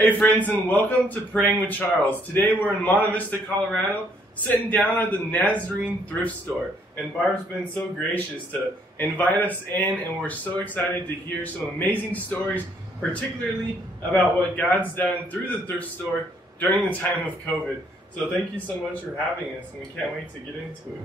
Hey friends and welcome to Praying with Charles. Today we're in Monte Vista, Colorado, sitting down at the Nazarene thrift store. And Barb's been so gracious to invite us in and we're so excited to hear some amazing stories, particularly about what God's done through the thrift store during the time of COVID. So thank you so much for having us and we can't wait to get into it.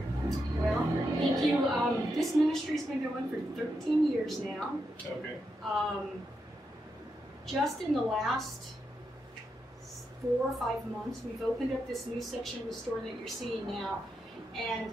Well, thank you. Um, this ministry's been going for 13 years now. Okay. Um, just in the last four or five months, we've opened up this new section of the store that you're seeing now. And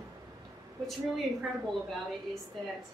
what's really incredible about it is that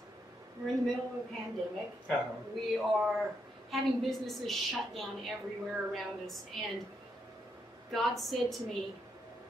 we're in the middle of a pandemic. Uh-huh. We are having businesses shut down everywhere around us. And God said to me,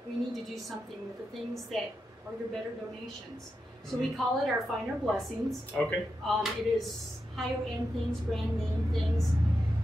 we need to do something with the things that are your better donations. So we Mhm. call it our finer blessings. Okay. Um, it is higher end things, brand name things.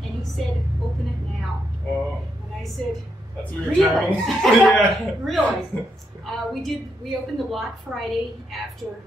And he said, open it now. Oh, I said, that's weird Really? timing. yeah. really? Uh, we did. We opened the Black Friday after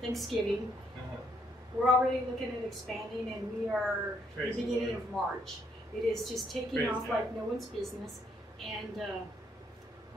Thanksgiving. Uh-huh. We're already looking at expanding, and we are Praise the beginning of March. It is just taking Praise off God. like no one's business, and uh,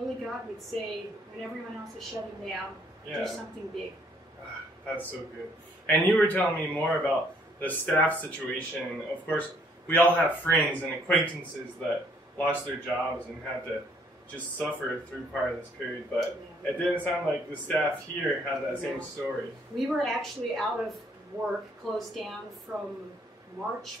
only God would say, when everyone else is shutting down, Yeah. do something big. That's so good. And you were telling me more about the staff situation. Of course, we all have friends and acquaintances that lost their jobs and had to just suffer through part of this period. But Yeah. it didn't sound like the staff here had that same story. We were actually out of work, closed down from March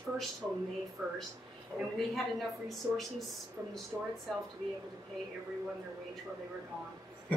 1st till May 1st. And we had enough resources from the store itself to be able to pay everyone their wage while they were gone.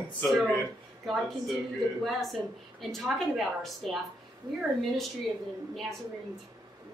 So, good. God That's so to bless. And, and talking about our staff, we are a ministry of the Nazarene,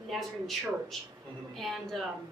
Nazarene Church. Mhm. And um,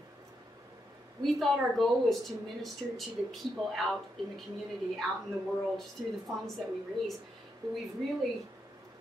we thought our goal was to minister to the people out in the community, out in the world, through the funds that we raise. But we've really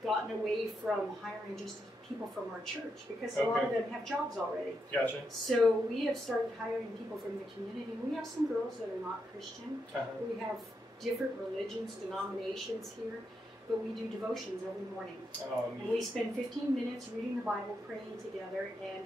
gotten away from hiring just people from our church because a lot of them have jobs already. Gotcha. So we have started hiring people from the community. We have some girls that are not Christian. Uh-huh. We have different religions, denominations here, but we do devotions every morning. Oh, And we spend 15 minutes reading the Bible, praying together, and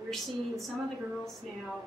we're seeing some of the girls now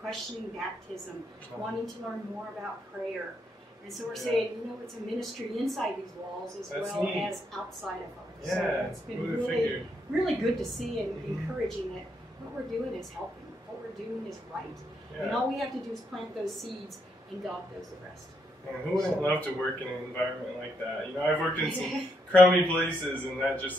questioning baptism, Oh. wanting to learn more about prayer. And so we're Yeah. saying, you know, it's a ministry inside these walls as That's well neat. as outside of them. Yeah, so it's been really, figured? really good to see and Mhm. encouraging that what we're doing is helping. What we're doing is right. Yeah. And all we have to do is plant those seeds, and God does the rest. And who wouldn't love to work in an environment like that? You know, I've worked in some crummy places, and that just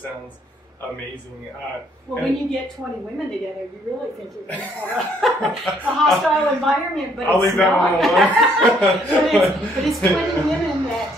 sounds amazing. Uh, Well, when you get 20 women together, you really think you're going to have a, hostile environment, but I'll it's leave that one alone. but, it's, but it's 20 women that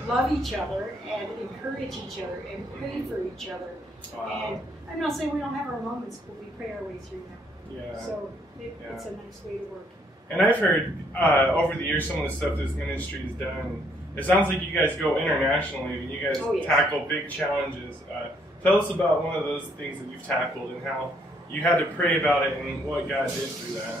love each other and encourage each other and pray for each other. Wow. And I'm not saying we don't have our moments, but we pray our way through them. Yeah. So it, Yeah. it's a nice way to work. And I've heard uh, over the years some of the stuff this ministry has done. It sounds like you guys go internationally and you guys Oh, yes. tackle big challenges. Uh, tell us about one of those things that you've tackled and how you had to pray about it and what God did through that.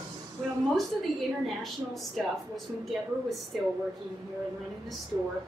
Well, most of the international stuff was when Deborah was still working here and running the store.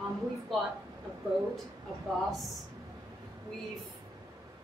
Um, we've bought a boat, a bus. We've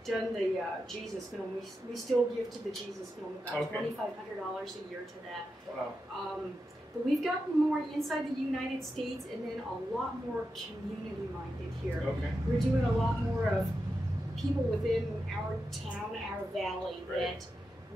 done the uh, Jesus film. We, we still give to the Jesus film about Okay. $2,500 a year to that. Wow. Um, but we've gotten more inside the United States and then a lot more community minded here. Okay. We're doing a lot more of people within our town, our valley, Right. that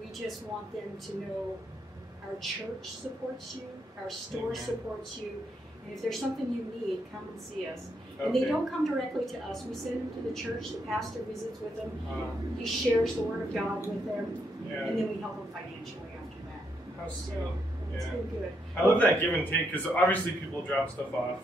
we just want them to know our church supports you, our store Amen. supports you, and if there's something you need, come and see us. And they don't come directly to us. We send them to the church. The pastor visits with them. Uh, He shares the word of God with them, yeah. and then we help them financially after that. How. So it's Yeah. good. I love that give and take because obviously people drop stuff off,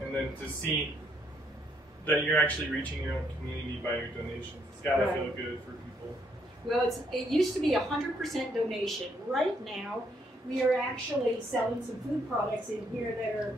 and then to see that you're actually reaching your own community by your donations, it's gotta Right. feel good for people. Well, it's, it used to be a hundred percent donation. Right now, we are actually selling some food products in here that are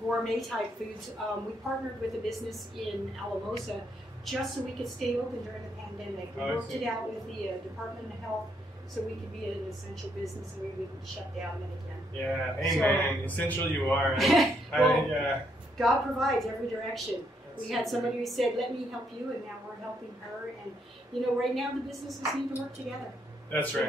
gourmet type foods. Um, we partnered with a business in Alamosa just so we could stay open during the pandemic. We Oh, worked it out with the uh, Department of Health so we could be an essential business and we wouldn't shut down then again. Yeah, amen. Essential you are. man. I, Well, yeah. God provides every direction. We had somebody who said, "Let me help you," and now we're helping her. And you know, right now the businesses need to work together. That's right.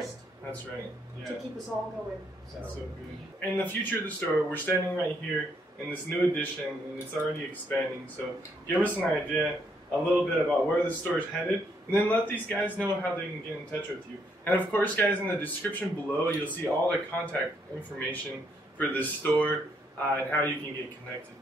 Just That's right. Yeah. to keep us all going. That's So, good. In the future of the store, we're standing right here in this new addition, and it's already expanding. So give us an idea, a little bit about where the store is headed, and then let these guys know how they can get in touch with you. And of course, guys, in the description below, you'll see all the contact information for the store uh, and how you can get connected.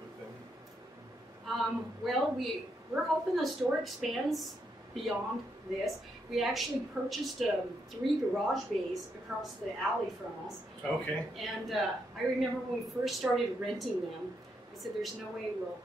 Um, well, we we're hoping the store expands beyond this. We actually purchased um, three garage bays across the alley from us, Okay. and uh, I remember when we first started renting them. I said, "There's no way we'll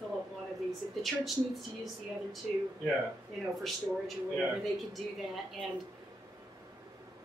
fill up one of these. If the church needs to use the other two, Yeah. you know, for storage or whatever, Yeah. they could do that. And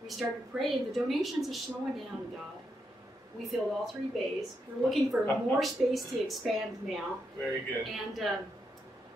we started praying. The donations are slowing down, God. We filled all three bays. We're looking for more space to expand now. Very good. And, uh,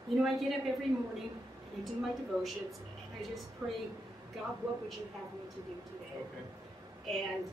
you know, I get up every morning and I do my devotions and I just pray, God, what would you have me to do today? Okay. And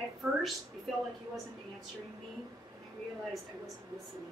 at first, it felt like He wasn't answering me. And I realized I wasn't listening.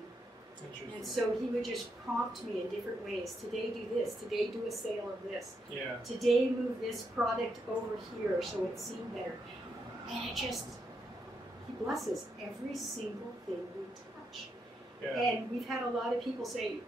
Interesting. And so he would just prompt me in different ways. Today do this. Today do a sale of this. yeah. Today move this product over here so it's seen better. And it just, he blesses every single thing we touch. Yeah. And we've had a lot of people say,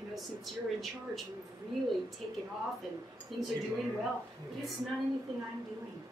you know, since you're in charge, we've really taken off and things are doing well. But it's not anything I'm doing.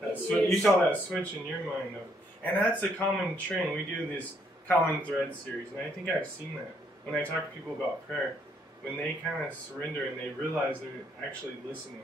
That's what you saw that switch in your mind of, and that's a common trend. We do this common thread series, and I think I've seen that when I talk to people about prayer. When they kind of surrender and they realize they're actually listening,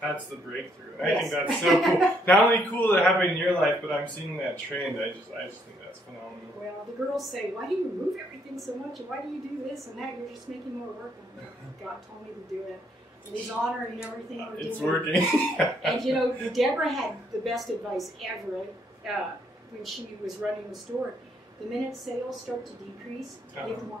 that's the breakthrough. And I think that's so cool. Not only cool to happen in your life, but I'm seeing that trend. I just, I just think that's phenomenal. Well, the girls say, why do you move everything so much? And why do you do this and that? You're just making more work. I'm God told me to do it. And He's honoring everything we're It's doing. working. And you know, Deborah had the best advice ever uh, when she was running the store. The minute sales start to decrease, Uh-huh. give more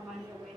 money away.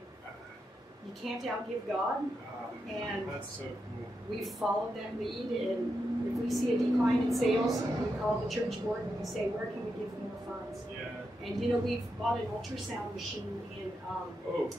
You can't outgive God. Ah, And that's so cool. we followed that lead, and if we see a decline in sales, we call the church board and we say, where can we give more funds? Yeah. And you know, we've bought an ultrasound machine in um, Oh,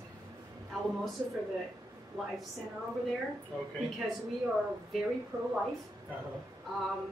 Alamosa for the Life Center over there okay. because we are very pro-life. Uh-huh. Um,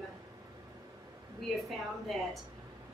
we have found that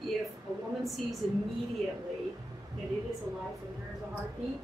if a woman sees immediately that it is a life and there is a heartbeat,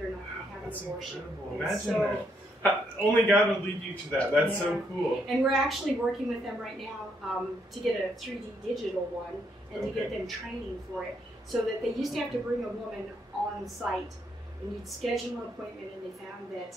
they're not going to have That's an abortion. Imagine so- that. Uh, Only God would lead you to that. That's so cool. And we're actually working with them right now um, to get a 3D digital one and to get them training for it. So that they used to have to bring a woman on site and you'd schedule an appointment and they found that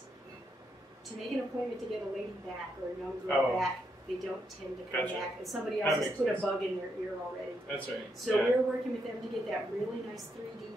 to make an appointment to get a lady back or a young girl Oh. back, they don't tend to come Gotcha. back. And somebody That else has put sense. a bug in their ear already. That's right. So yeah. we're working with them to get that really nice 3D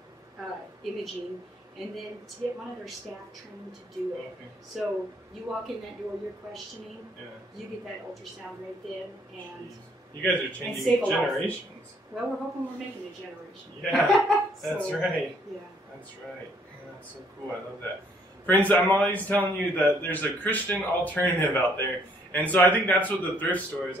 uh, imaging and then to get one of their staff trained to do it. Okay. So you walk in that door, you're questioning, Yeah. you get that ultrasound right then, and Jeez. You guys are changing generations. well, we're hoping we're making a generation. Yeah. That's So, right. Yeah. That's right. Yeah, that's so cool. I love that. Friends, I'm always telling you that there's a Christian alternative out there. And so I think that's what the thrift store is.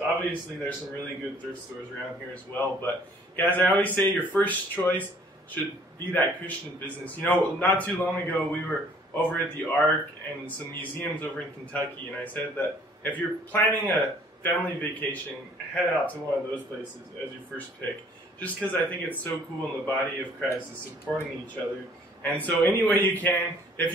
Obviously, there's some really good thrift stores around here as well. But guys, I always say your first choice should be that Christian business. You know, not too long ago, we were over at the Ark and some museums over in Kentucky, and I said that if you're planning a family vacation, head out to one of those places as your first pick. Just because I think it's so cool in the body of Christ is supporting each other. And so, any way you can, if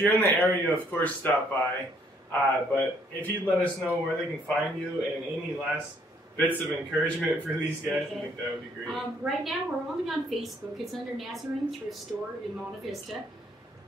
you're in the area, of course, stop by. Uh, but if you'd let us know where they can find you and any last bits of encouragement for these guys, I think that would be great. Um, right now, we're only on Facebook. It's under Nazarene Thrift Store in Monte Vista.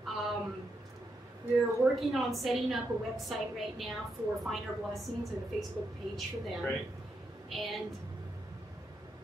Um, we're working on setting up a website right now for Finer Blessings and a Facebook page for them. Great. And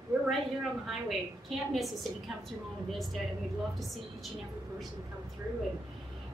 we're right here on the highway. Can't miss us if you come through Monte Vista, and we'd love to see each and every person come through. And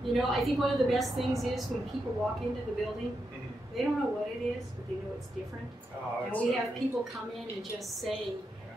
you know, I think one of the best things is when people walk into the building, Mhm. They don't know what it is, but they know it's different. Oh, And we so have people come in and just say, Yeah.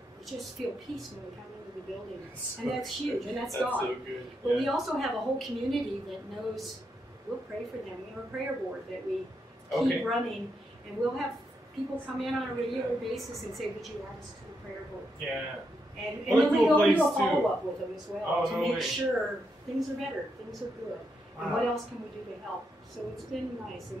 you just feel peace when we come into the building. That's And so that's good. huge, and that's That's God. so good. But we also have a whole community that knows we'll pray for them. We have a prayer board that we Okay. keep running, and we'll have people come in on a regular basis and say, "Would you add us to the prayer board?" Yeah. And, and then we cool go do a follow up with them as well Oh, to no make way. sure things are better, things are good, and what else can we do to help? So it's been nice, and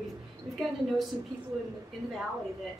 we've we've gotten to know some people in the, in the valley that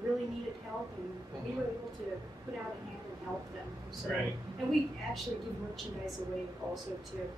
really needed help, and we were able to put out a hand and help them. So, Right. And we actually give merchandise away also to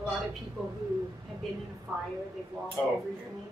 a lot of people who have been in a fire, they've lost Oh, everything.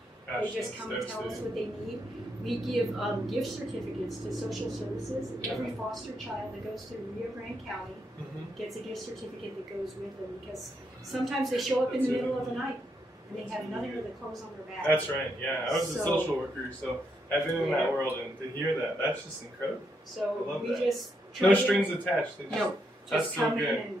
Gosh, They just come and tell us what they need. We give um, gift certificates to social services. Every foster child that goes through Rio Grande County Mhm. gets a gift certificate that goes with them because sometimes they show up in the That's middle of the night and they That's have really nothing good. but the clothes on their back. That's right. Yeah, I was a social worker, so I've been in that world, and to hear that, that's just incredible. so I love we that. just try No to- strings attached. They just, No, that's just so come in good. and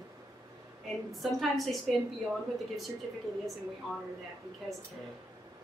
and sometimes they spend beyond what the gift certificate is, and we honor that because Yeah.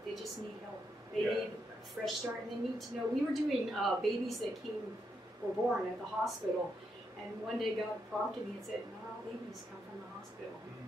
they just need help. They Yeah. need a fresh start, and they need to know. We were doing uh, babies that came were born at the hospital, and one day God prompted me and said, "Not all babies come from the hospital. Mm,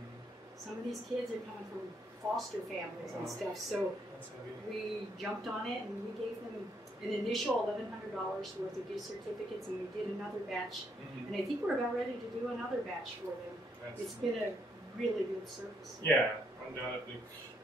Some of these kids are coming from foster families and stuff." So we jumped on it, and we gave them an initial eleven hundred dollars worth of gift certificates, and we did another batch. Mhm. And I think we're about ready to do another batch for them. That's- It's been a really good service. Yeah, undoubtedly.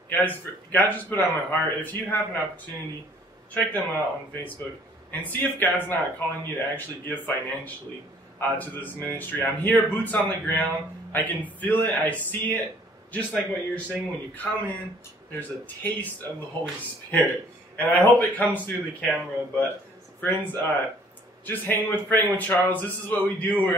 Guys, for, God just put on my heart, if you have an opportunity, check them out on Facebook and see if God's not calling you to actually give financially uh, to this ministry. I'm here, boots on the ground. I can feel it, I see it. Just like what you're saying, when you come in, there's a taste of the Holy Spirit. And I hope it comes through the camera, but friends, uh, just hang with Praying with Charles. This is what we do. We're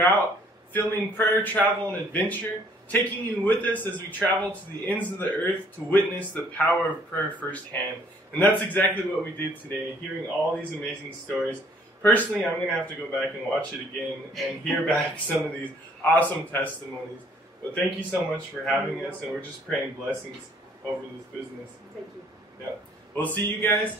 out filming prayer, travel, and adventure, taking you with us as we travel to the ends of the earth to witness the power of prayer firsthand. And that's exactly what we did today, hearing all these amazing stories. Personally, I'm going to have to go back and watch it again and hear back some of these awesome testimonies. But thank you so much for having us, and we're just praying blessings over this business. Thank you. Yeah. We'll see you guys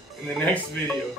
in the next video.